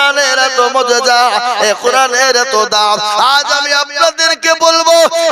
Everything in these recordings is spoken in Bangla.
কোরআনের এত মজা এ কোরআনের এত দাম। আজ আমি আপনাদেরকে বলব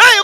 এই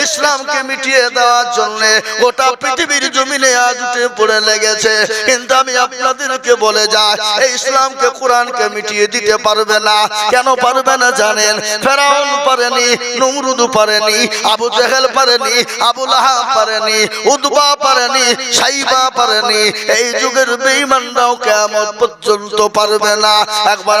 ইসলামকে মিটিয়ে দেওয়ার জন্য গোটা পৃথিবীর জমিনে আজ উঠে পড়ে লেগেছে। কিন্তু আমি আপনাদেরকে বলে যাই, এই ইসলামকে কোরআনকে মিটিয়ে দিতে পারবে না। কেন পারবে না জানেন? ফেরাউন পারেনি, নমরুদ পারেনি, আবু জেহেল পারেনি, আবু লাহাব পারেনি উদবা পারেনি, সাইবা পারেনি। এই যুগের বেঈমানরাও কেমন পর্যন্ত পারবে না। একবার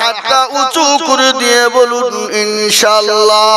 হাতটা উঁচু করে দিয়ে বলুন ইনশাল্লাহ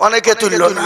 অনেকে তুলল না।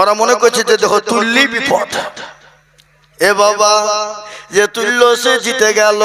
ওরা মনে করছে যে দেখো তুললি বিপদ। এ বাবা যে তুললো সে জিতে গেল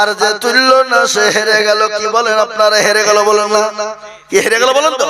আর যে তুললো না সে হেরে গেল কি বলেন আপনারা? হেরে গেল বলেন না। কি হেরে গেল বলেন তো?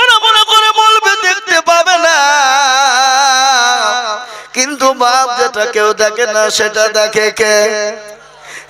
ওরা মনে করে বলবে দেখতে পাবে না। কিন্তু বাপ যেটা কেউ দেখে না সেটা দেখে কে?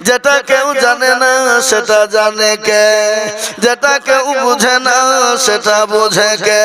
যেটা কেউ জানে না সেটা জানে কে? যেটা কেউ বুঝে না সেটা বুঝে কে?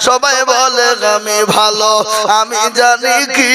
সবাই বলে আমি ভালো আমি জানি কি।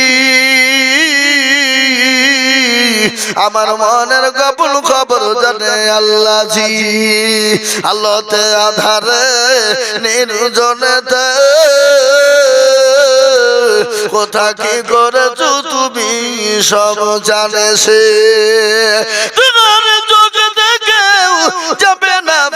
আমার মনের গোপন খবর জানে আল্লাহ জি আল্লাহতে আধারে নির্জনেতে কোথা কি করেছ তুমি? সব জানে সে।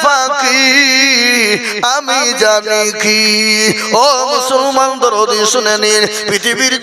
ফাঁকি, আমি জানি কি। ও মুসলমান দরদি, শুনে নিন, পৃথিবীর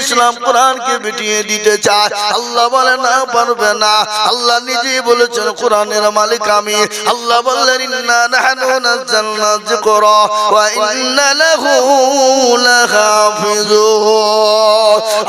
ইসলাম কোরআনকে মিটিয়ে দিতে চায়। আল্লাহ বলে, না, পারবে না। আল্লাহ নিজে বলেছেন, কোরআনের মালিক আমি। আল্লাহ বললেন, ইন্না নাহনু নাযালনা যিকরা ওয়া ইন্না লাহু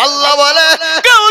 আল্লাহ বলে, কেউ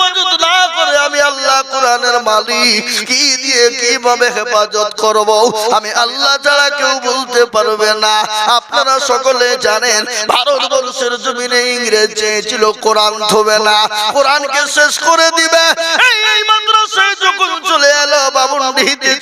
হেফাজত না করে আমি আল্লাহ কোরআনের মালিক। কি দিয়ে কীভাবে হেফাজত করব? আমি আল্লাহ ছাড়া কেউ বলতে পারবে না। আপনারা সকলে জানেন, ভারতবর্ষের জমিনে ইংরেজ চেয়েছিল কোরআন ধোবে না। কোরআনকে শেষ করে দিবে। এই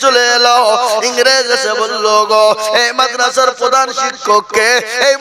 চলে এলো ইংরেজ এসে গো, এই প্রধান শিক্ষককে এই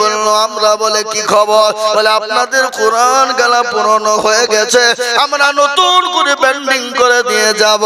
বলল, আমরা বলে কি খবর? বলে, আপনাদের কোরআন গালা পুরনো হয়ে গেছে। আমরা নতুন করে ব্যান্ডিং করে দিয়ে যাব।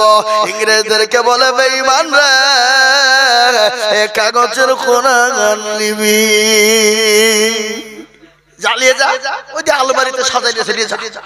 ইংরেজদেরকে বলে, বেঈমান রে, এ কাগজের কোরআন নিবি জ্বালিয়ে যা ওই যে আলমারিতে সাজাই দিয়ে যা।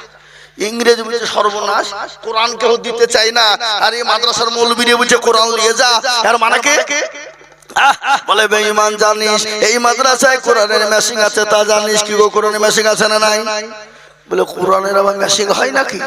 ইংরেজি বলছে সর্বনাশ কোরআন কেউ দিতে চাই না। আর এই মাদ্রাসার মৌলবীরে বলছে কোরআন নিয়ে যা। আর মানে কে? বলে বেঈমান জানিস এই মাদ্রাসায় কোরআনের মেশিন আছে তা জানিস কি গো কোরআনের মেশিন আছে না নাই? বলে কোরআনের আবার মেশিং হয় নাকি?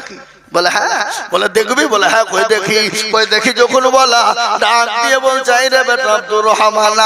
বলে হ্যাঁ বলে, দেখবি? বলে হ্যাঁ কই দেখি? কই দেখি যখন বলা, ডাক দিয়ে বলছে "এই রে বেটা, আব্দুর রহমান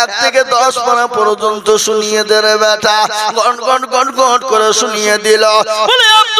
এক থেকে দশ পারা পর্যন্ত শুনিয়ে দে রে বেটা। গন গন গন গন করে শুনিয়ে দিল। বলে আব্দুল জব্বার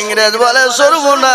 ইংরেজ বলে সর্বনা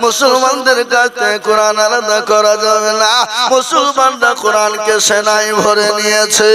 মুসলমানদের কাছে কোরআন আলাদা করা যাবে না, মুসলমানরা কোরআনকে সেনাই ভরে নিয়েছে।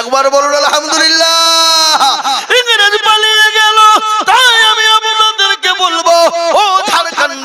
একবার বলুন, আলহামদুলিল্লাহ।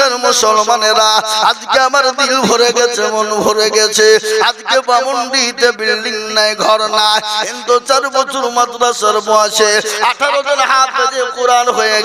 ঝাড়খণ্ডের মুসলমানেরা, আজকে আমার দিল ভরে গেছে, মন ভরে গেছে। আজকে বামুন্ডিতে বিল্ডিং নাই, ঘর নাই। কিন্তু চার বছর মাদ্রাসার বয়সে আঠারো জন হাফেজে কোরআন হয়ে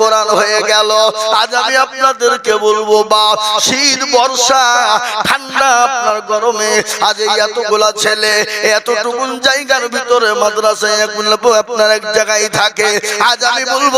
কোরআন হয়ে গেল। আজ আমি বলব, বা শীত, বর্ষা, ঠান্ডা গরমে এতগুলা ছেলে ভিতরে আপনার এক জায়গায় থাকে। আজ আমি বলব,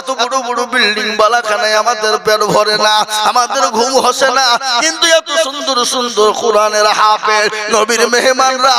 এত বড় বড় বিল্ডিং বালাখানায় আমাদের পেট ভরে না, আমাদের ঘুম হসে না। কিন্তু এত সুন্দর সুন্দর কোরআনের হাফে নবীর মেহমানরা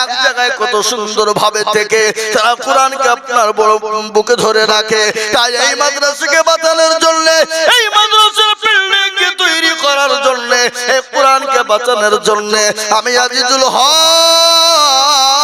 এক জায়গায় কত সুন্দর ভাবে থেকে, তারা কোরআনকে আপনার বড় বুকে ধরে রাখে। তাই এই মাদ্রাসাকে বাঁচানোর জন্য, এই মাদ্রাসার বিল্ডিংকে তৈরি করার জন্য, এই কোরআনকে বাঁচানোর জন্য আমি আজিজুল হক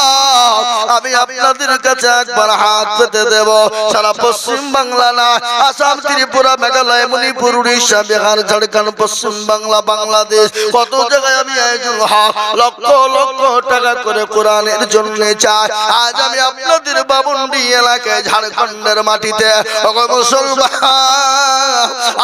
আমি আপনাদের কাছে একবার হাত পেতে দেব। সারা পশ্চিম বাংলা না, আসাম, ত্রিপুরা, মেঘালয়, মণিপুর, উড়িষ্যা, বিহার, ঝাড়খণ্ড, পশ্চিম বাংলা, বাংলাদেশ। কত জায়গায় আমি আয়োজন হক লক্ষ লক্ষ টাকা করে কোরআনের জন্য চাই। আজ আমি আপনাদের বাবুন্ডি এলাকায় ঝাড়খণ্ডের মাটিতে।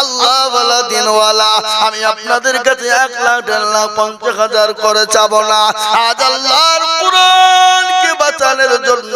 আল্লাহ ওয়ালা দিনওয়ালা, আমি আপনাদের কাছে এক লাখ, দেড় লাখ, পঞ্চাশ হাজার করে চাবো না। আজ আল্লাহর কোরআনকে বাঁচানোর জন্য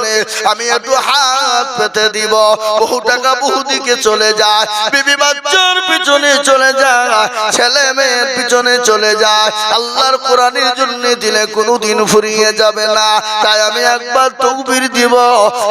আমি একটু হাত পেতে দিব। বহু টাকা বহু দিকে চলে যায়। বিবি বাচ্চার পিছনে চলে যায়। ছেলে মেয়ের পিছনে চলে যায়। আল্লাহর কোরআনের জন্য দিলে কোনোদিন ফুরিয়ে যাবে না। তাই আমি একবার তকবির দিব।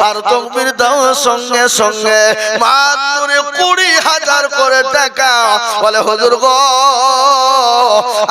আর তকবির দাও সঙ্গে। সঙ্গে। মাত্র কুড়ি হাজার করে টাকা। বলে হজুর গো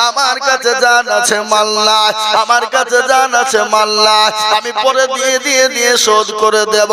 আমার কাছে জান আছে মাল্লা আমার কাছে জান আছে মাল্লা আমি পরে দিয়ে দিয়ে দিয়ে শোধ করে দেব।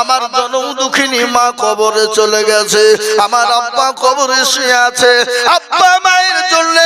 আমার জনম দুঃখিনী মা কবরে চলে গেছে, আমার আব্বা কবরে শুয়ে আছে। আব্বা মায়ের জন্য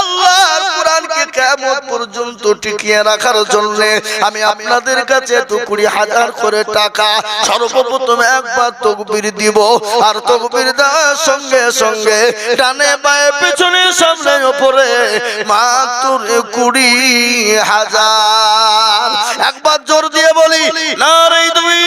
আল্লাহর কোরআনকে কেমন পর্যন্ত টিকিয়ে রাখার জন্য আমি আপনাদের কাছে তো কুড়ি হাজার করে টাকা সর্বপ্রথম একবার তকবির দিব, আর তকবির দেওয়ার সঙ্গে সঙ্গে ডানে বায়ে পেছনে সামনে ওপরে মাত্র কুড়ি হাজার। একবার জোর দিয়ে বলি, না রে তুমি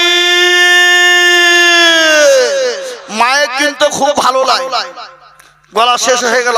মায়ের কিন্তু খুব ভালো লাগে। গলা শেষ হয়ে গেল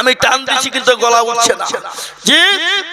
আমি টান দিচ্ছি কিন্তু গলা উঠছে না। জি,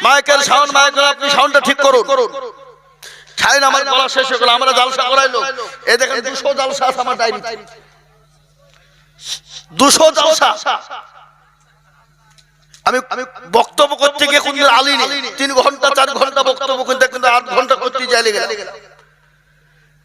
মাইকেল সাউন্ড মাইকেল, আপনি সাউন্ডটা ঠিক করুন। না আমার গলা শেষ হয়ে গেল, আমরা জালসা করাইলো। এই দেখেন, দুশো জালসা আছে আমার ডায়েরি দুশো জালসা। আমি আমি বক্তব্য করতে গিয়ে কোনদিন আলিনি। তিন ঘণ্টা চার ঘণ্টা বক্তব্য করতে কিন্তু আট ঘণ্টা করতে চাইলে গেল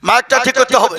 মাইকটা ঠিক করতে হবে।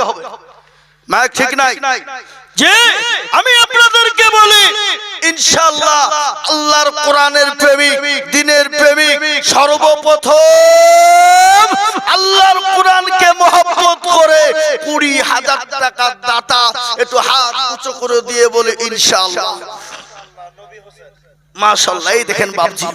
মাইক ঠিক নাই। যে আমি আপনাদেরকে বলি ইনশাআল্লাহ আল্লাহর কোরআনের প্রেমিক দিনের প্রেমিক সর্বপ্রথম দাতা, একটু হাত উঁচু করে দিয়ে বলে মাশাল্লাহ এই দেখেন বাপজি।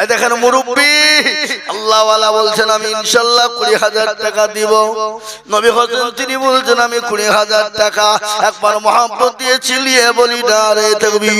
এই দেখেন মুরব্বী। বলছেন, আমি ইনশাল্লাহ কুড়ি হাজার টাকা দিব। নবী হজরত তিনি বলছেন, আমি কুড়ি হাজার টাকা একবার মহাব্বত দিয়ে চিলিয়ে বলি, না রে তকবি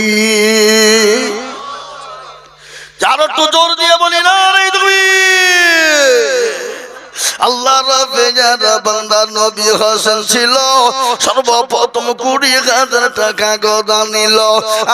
যার একটু জোর দিয়ে বলি, না রে তকবি আল্লাহ যারা বান্দা নবী হোসেন ছিল, সর্বপ্রথম কুড়ি হাজার টাকা গদা নিল।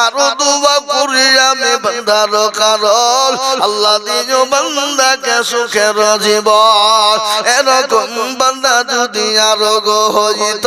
আরও দুবা কুড়ি আমি বান্দার কারণ, আল্লাহ দিন বান্দাকে সুখের জীবন। এরকম বান্দা যদি আরও গো হইত,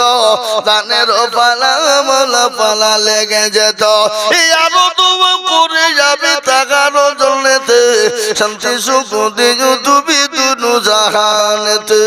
দানের পালা মলা পালা লেগে যেত। আরও দুবা কুড়ি যাবে টাকার জন্যতে শান্তি সুখ দিও তুমি দুনু জাহানেতে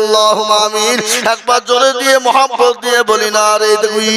আল্লাহুম্মা আমিন। একবার দিয়ে বলি, না রে তুই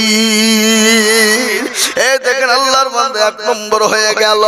এই দেখেন আল্লাহর বান্দা এক নম্বর হয়ে গেল।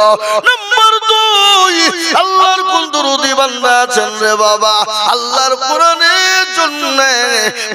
নম্বর দুই, আল্লাহর কোন দুরুদি বান্দা আছেন রে বাবা? আল্লাহর কোরআনের জন্য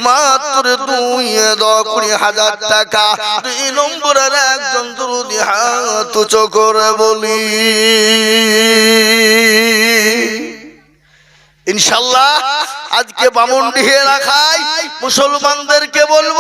মাত্র দুই কুড়ি হাজার টাকা। দুই নম্বরের একজন দুরুদি হাত উঁচু করে বলি ইনশাল্লাহ আজকে বামুন ডিহে রাখাই মুসলমানদেরকে বলব।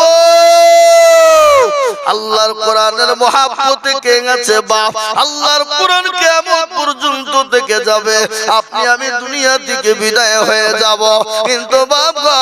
আল্লাহর কোরআনের মহাব্বতে কে গেছে বাপ? আল্লাহর কোরআন কেমন পর্যন্ত থেকে যাবে? আপনি আমি দুনিয়া থেকে বিদায় হয়ে যাব। কিন্তু বাবা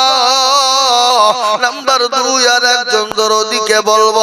নাম্বার দুই আর একজন দরদিকে বলব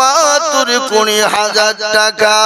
মাত্র কুড়ি হাজার টাকা।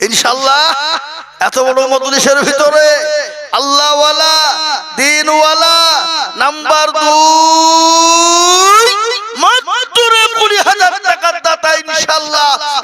ইনশাল্লাহ এত বড় মজলিসের ভিতরে আল্লাহওয়ালা দিনওয়ালা নাম্বার দুই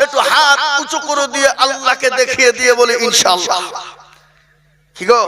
একটু হাত উঁচু করে দিয়ে আল্লাহকে দেখিয়ে দিয়ে বলে ইনশাল্লাহ কি গো?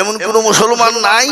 এমন কোন মুসলমান নাই,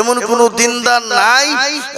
এমন কোন দিনদার নাই,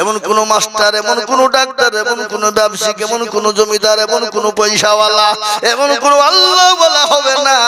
এমন কোন মাস্টার, এমন কোন ডাক্তার, এমন কোন ব্যবসায়িক, এমন কোন জমিদার, এমন কোন পয়সাওয়ালা, এমন কোন আল্লাহ বলা হবে না।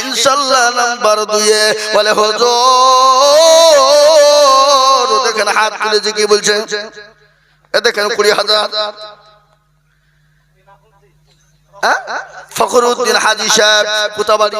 ইনশাল্লাহ নাম্বার দুয়ে বলে, হজর, দেখেন হাত তুলেছে কি বলছে? এ দেখেন কুড়ি হাজার। ফখরুদ্দিন হাজি সাহেব কোথাবাড়ি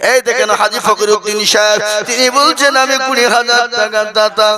এই দেখেন হাজি ফখরুদ্দিন সাহেব তিনি বলছেন আমি কুড়ি হাজার টাকার দাতা।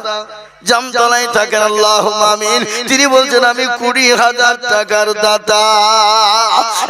জামতলায় থাকেন আল্লাহ আমিন। তিনি বলছেন আমি কুড়ি হাজার টাকার দাতা।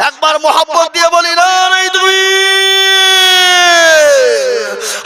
একবার মোহাম্মত দিয়ে বলি না তুমি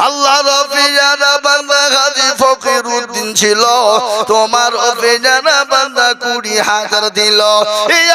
আল্লাহ রফি জানা বান্দা হাজি ফকির উদ্দিন ছিল। তোমার রফি জানা বান্দা কুড়ি হাজার দিল।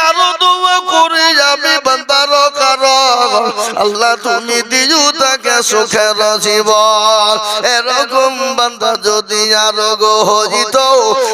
আরও দোয়া করে যাবে বান্দার কারণ। আল্লাহ তুমি দিজু তাকে সুখের জীবন। এরকম বান্দা যদি আরও গো হইত,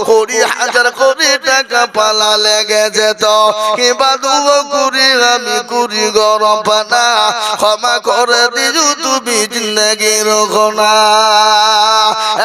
কুড়ি হাজার কোটি টাকা পালা লেগে যেত। কিংবা দুয়ো কুড়ি আমি কুড়ি গরম পানা। ক্ষমা করে দিজু তুমি জিন্দগির ঘনা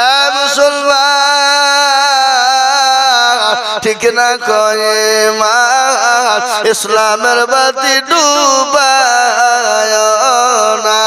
এ মুসলমান, ঠিক না কয়ে মা, ইসলামের বাতি ডুবায় না।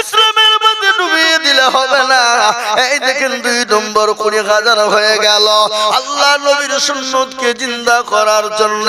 ইসলামের বাতি ডুবিয়ে দিলে হবে না। দেখেন দুই নম্বর কুড়ি হাজার হয়ে গেল। আল্লাহ নবীর সুন্নতকে জিন্দা করার জন্য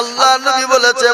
আল্লাহ নবী বলেছে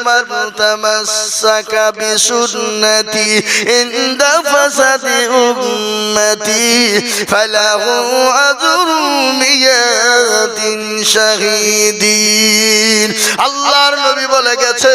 শাহীদিন। আল্লাহর নবী বলে গেছে,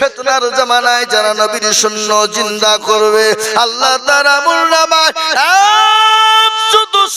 ফিতনার জামানায় যারা নবীর শূন্য জিন্দা করবে আল্লাহ তারা মুল্লামায়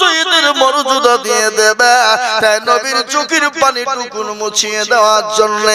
শহীদের মর্যাদা দিয়ে দেবে। তাই নবীর চোখের পানি টুকুন মুছিয়ে দেওয়ার জন্য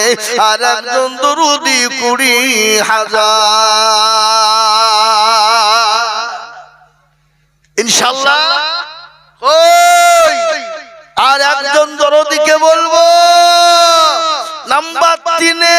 আর একজন দরুদি কুড়ি হাজার। ইনশাল্লাহ। আর একজন দরদিকে বলব, নাম্বার তিনে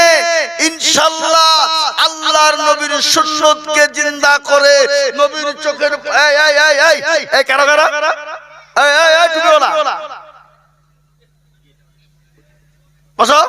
ইনশাল্লাহ আল্লাহর নবীর সুন্নতকে জিন্দা করে নবীর চোখের এই এই এই এই এই কারা কারা এই এই এই, তুমি ওলা বসো।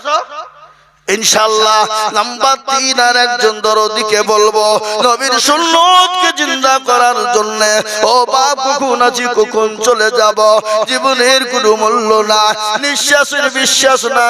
ইনশাল্লাহ নাম্বার তিন আর একজন দরদিকে বলব, নবীর জিন্দা করার জন্য, ও কখন চলে যাব? জীবনের কোনো মূল্য না নিঃশ্বাসের বিশ্বাস না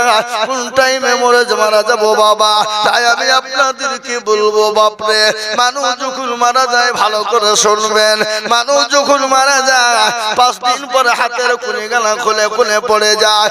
কোন টাইমে মরে মারা যাব, বাবা? তাই আমি আপনাদেরকে বলব, বাপরে, মানুষ যখন মারা যায়, ভালো করে শুনবেন। মানুষ যখন মারা যায়, পাঁচ দিন পরে হাতের কোনে গেলা খুলে খুলে পড়ে যায়।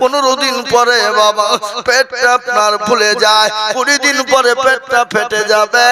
পনেরো দিন পরে, বাবা, পেটটা আপনার ফুলে যায়। কুড়ি দিন পরে পেটটা ফেটে যাবে।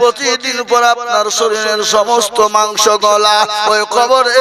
প্রতিদিন পর আপনার শরীরের সমস্ত মাংস গলা ওই কবরে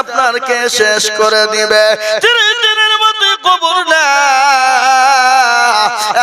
আপনার কে শেষ করে দিবে। মধ্যে কবর না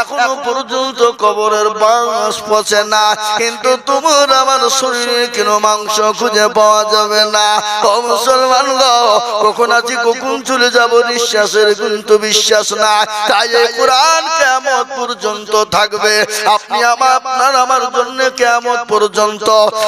এখনও পর্যন্ত কবরের বাঁশ পচে না। কিন্তু তোমার আমার শরীরে কেন মাংস খুঁজে পাওয়া যাবে না? ও মুসলমান গো কখন আছি কখন চলে যাব নিঃশ্বাসের কিন্তু বিশ্বাস না তাই এই কোরআন কেমন পর্যন্ত থাকবে। আপনি আমার আপনার আমার জন্য কেমন পর্যন্ত।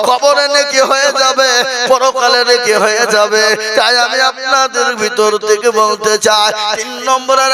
কবরে নেকি হয়ে যাবে পরকালে নেকি হয়ে যাবে। তাই আমি আপনাদের ভিতর থেকে বলতে চাই তিন নম্বরের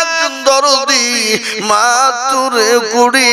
একজন দরদি মাত্র কুড়ি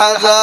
হাজার।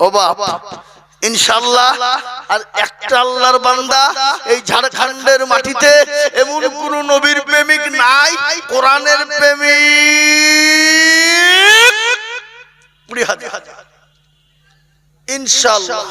ও বাপ, ইনশাল্লাহ আর একটা আল্লাহর বান্দা এই ঝাড়খণ্ডের মাটিতে এমন কোন নবীর প্রেমিক নাই, কোরআনের প্রেমিক। ইনশাল্লাহ।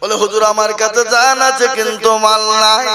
বলে, হুজুর, আমার কাছে জান আছে, কিন্তু মাল নাই।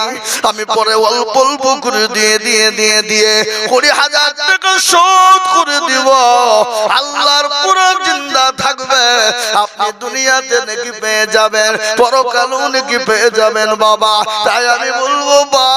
আমি পরে অল্প অল্প করে দিয়ে দিয়ে দিয়ে দিয়ে কুড়ি হাজার টাকা শোধ করে দিব। আল্লাহর পুরো জিন্দা থাকবে। আপনি দুনিয়াতে নাকি পেয়ে যাবেন, পরকালও নাকি পেয়ে যাবেন বাবা। তাই আমি বলব, বা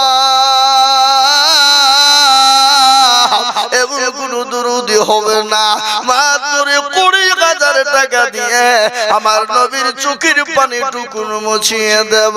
এমন কোন দুরুদি হবে না। মাত্র কুড়ি হাজার টাকা দিয়ে আমার নবীর পানি মুছিয়ে দেব।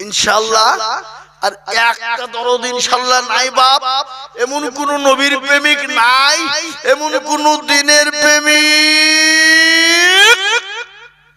ইনশাল্লাহ, আর একটা দরদ ইনশাল্লাহ নাই বাপ। এমন কোন নবীর প্রেমিক নাই, এমন কোন দিনের প্রেমিক।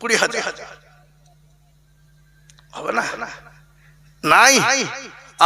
কুড়ি হাজার। হবে না? নাই?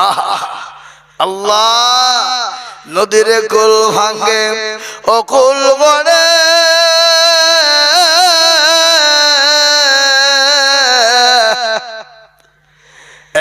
আহা। আল্লাহ নদীর কুল ও কুল বনে।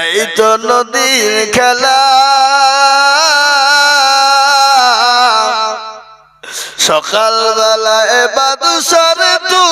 এই তো নদীর খেলা। সকালবেলা এ বাদুসরে তুই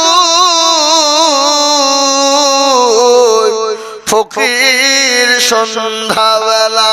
ফকির সন্ধ্যাবেলা।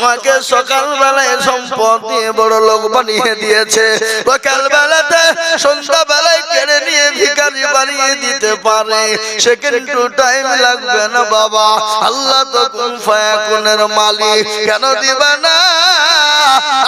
তোমাকে সকাল বেলায় সম্পদ দিয়ে বড় লোক বানিয়ে দিয়েছে। সকাল বেলাতে সন্ধ্যা বেলায় কেড়ে নিয়ে ভিখারি বানিয়ে দিতে পারে। সে কিন্তু টাইম লাগবে না বাবা। আল্লাহ তো কোন ফায়াকুনের মালিক। কেন দিবে না?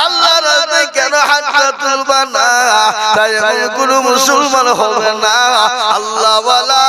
আল্লাহ রাতে কেন হাতটা তুলবে না তাই মুসলমান হবে না। আল্লাহ বলা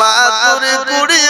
মাতুর কুড়ি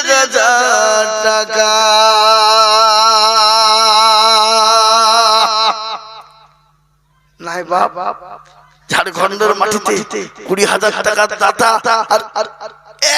ঝাড়খণ্ডের মাটিতে কুড়ি হাজার টাকা দাতা আর আর আর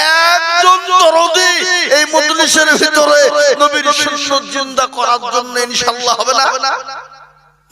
একজন দরদি এই মজলিসের ভিতরে নবীর সুন্নত জিন্দা করার জন্য ইনশাআল্লাহ হবে না?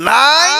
নাই?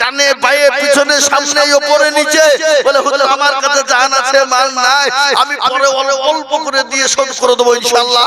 ডানে বায়ে পিছনে সামনে উপরে নিচে? বলে হুজুর আমার কাছে জান আছে মাল নাই। আমি পরে অল্প অল্প করে দিয়ে শোধ করে দেবো ইনশাআল্লাহ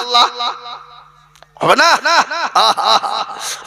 হবে না!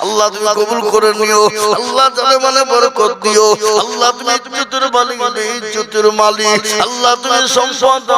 আল্লাহ তুমি কবুল করে নিও। আল্লাহ জানে মানে বরকত দিও। আল্লাহ তুমি ইজ্জতের মালিক ইজ্জতের মালিক। আল্লাহ তুমি সম্পদ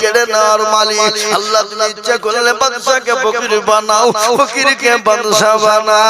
কেড়ে নেওয়ার মালিক। আল্লাহ তুমি ইচ্ছা করলে বাদশাকে ফকির বানাও, ফকিরকে বাদশা বানা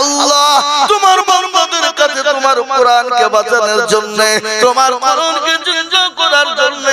আল্লাহ, তোমার বান্দাদের কাছে তোমার কোরআনকে বাঁচানোর জন্য, তোমার কোরআনকে জিন্দা করার জন্য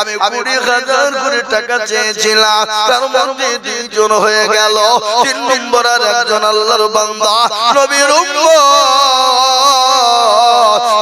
আমি কুড়ি হাজার কোটি টাকা চেয়েছিলাম। তার মধ্যে দুইজন হয়ে গেল। তিন নম্বর আর একজন আল্লাহর বান্দা, নবীর উম্মত।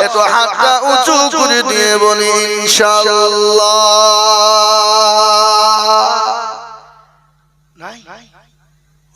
একটু হাতটা উঁচু করে দিয়ে বলি, ইনশাআল্লাহ।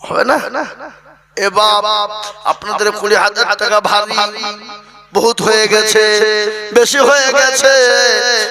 হবে না? এবার আপনাদের কুড়ি হাজার টাকা ভারী বহুত হয়ে গেছে, বেশি হয়ে গেছে।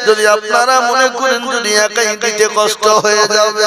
যদি আপনারা মনে করেন যদি একাই দিতে কষ্ট হয়ে যাবে,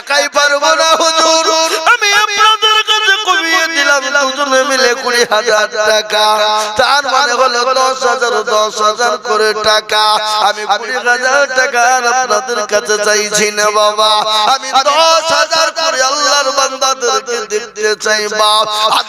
একাই পারব না, হুজুর। আমি আপনাদের কাছে কমিয়ে দিলাম দুজনে মিলে কুড়ি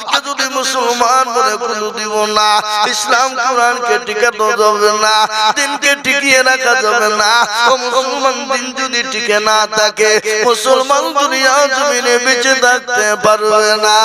মানে যদি মুসলমান মনে করে দিব না, ইসলাম যাবে না, দিনকে টিকিয়ে রাখা যাবে না মুসলমান দিন যদি টিকে না থাকে, মুসলমান দুনিয়া জমিনে বেঁচে থাকতে পারবে না।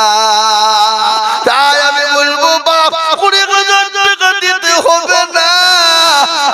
তাই আমি বলব, বাপ, কুড়ি হাজার টাকা দিতে হবে না।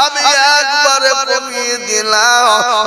আমি একবারে কমিয়ে দিলাম,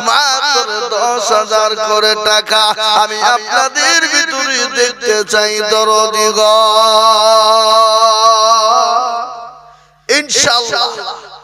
মাত্র দশ হাজার করে টাকা। আমি আপনাদের ভিতরে দেখতে চাই, দরদি গো। ইনশাল্লাহ।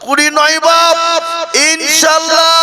কুড়ি নয়, বাপ, ইনশাল্লাহ,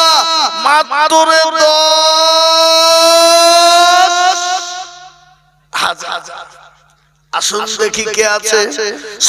মাত্র দশ। আসুন দেখি কে আছে?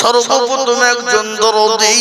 সর্বপ্রথম একজন দরদি,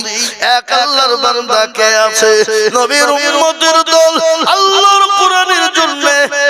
এক আল্লাহর বান্দা কে আছে? নবীর উম্মতের দল আল্লাহর কোরআনের জন্য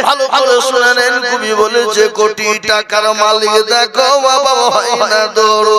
ভালো করে শুনে নেন, কবি বলেছে, কোটি টাকার মালিক দেখো বাবা হয় না দৌড়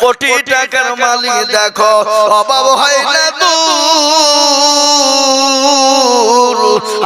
কোটি টাকার মালিক দেখো অভাব হয় না দূর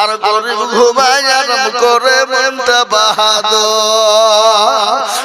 আর গরিব ঘুমায় আরাম করে মনটা বাহাদুর।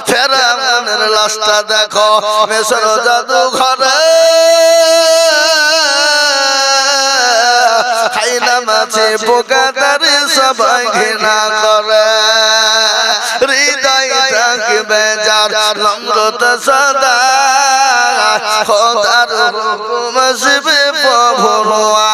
ফেরামের লাশটা দেখো মেসর জাদু ঘরে খাইনা মাছে পোকা সবাই ঘৃণা করে। হৃদয় থাকবে যার নম্রতা সদা। খোদার হুকুম আসবে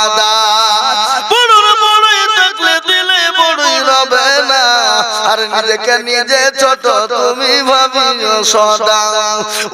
আদা নিজেকে নিজে ছোট তুমি ভাবিও সদা।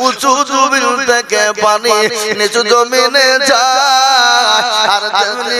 উঁচু জমিন থেকে পানি নিচু জমিনে যায়। আর তেমনি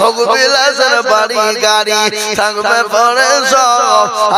ভোগবিলাসের বাড়ি গাড়ি থাকবে পরে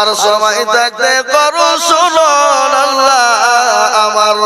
আর সময় থাকতে করো শুনো আমার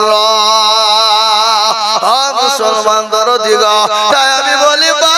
মুসলমান দরদিগ তাই আমি বলি বাপ,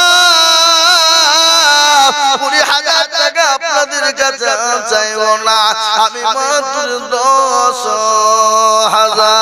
হাজার টাকা আপনাদের কাছে চাইব না। আমি মাত্র দশ হাজার।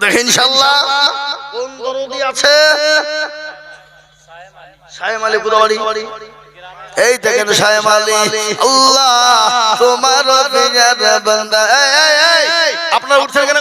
দেখে ইনশাল্লাহ। আছে? এই দেখেন সাহেব আলী। আল্লাহ, তোমার আপনার উঠছেন কেন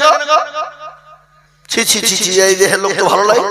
ছি ছি ছি ছি, এই লোক ভালো লাগে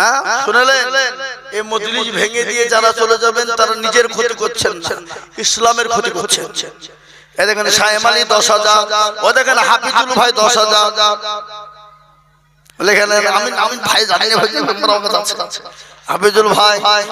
হ্যাঁ শুনলেন? ভেঙে দিয়ে যারা চলে যাবেন, তারা নিজের করছেন ইসলামের ক্ষতি করছেন। দশ হাজার হাফিজুল ভাই দশ হাজার। আমি আমি ভাই জানি ভাই হাফিজুল ভাই ভাই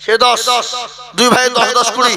সে দশ, দুই ভাই দশ দশ কুড়ি।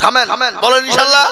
থামেন, বলেন ইনশাল্লাহ।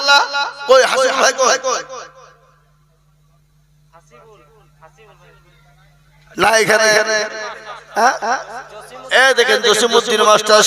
কই হাসি ভাই কই? না, এখানে হ্যাঁ? এ দেখেন জসিমুদ্দিন মাস্টার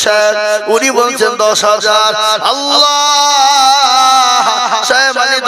উনি বলছেন দশ হাজার। আল্লাহ! ভাই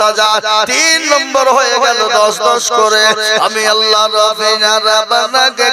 হাজার। তিন নম্বর হয়ে গেল দশ দশ করে। আমি আল্লাহ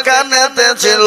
কানেতে ছিল।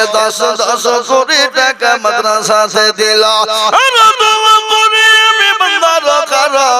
এ দশ দশ কোটি টাকা মাদ্রাসাতে দিল। আমি বান্দার করো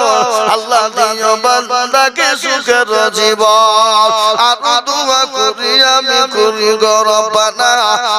আল্লাহ দিও বান্দাকে সুখের জীবন আর দোয়া করি আমি করি গরবানা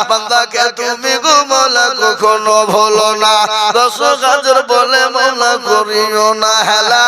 বান্দাকে তুমি ঘুমলা কখনো ভুলো না দশ হাজার বলে মনে করিও না হেলা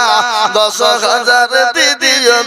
দশ হাজার দিদিও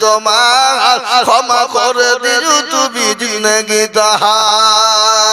তোমার ক্ষমা করে দিও তুমি জিন্দগি তাহার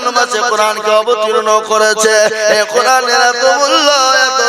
রমজান মাসে কোরআনকে অবতীর্ণ করেছে। এ কোরআনের এত মূল্য এত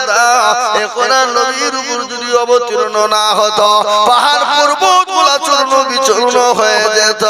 এ কোরআন নবীর উপর যদি অবতীর্ণ না হতো, পাহাড় পর্বতগুলা চূর্ণ বিচূর্ণ হয়ে যেত।